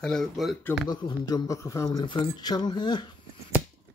Hello, everybody. John Buckle from John Buckle Family and Friends channel here.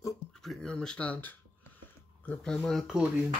Oh, you on my stand. I'm going to play my accordion.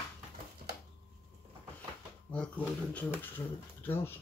My accordion so much for anything else.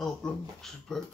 Oh, bloom box is broke.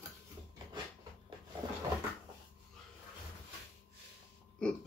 Oh, Look,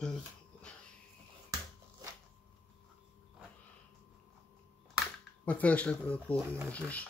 My first ever accordion was this.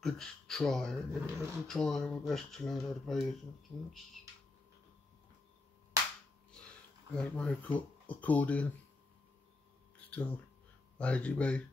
Good try. We'll try best to learn how to play. Got my accordion, still AGB.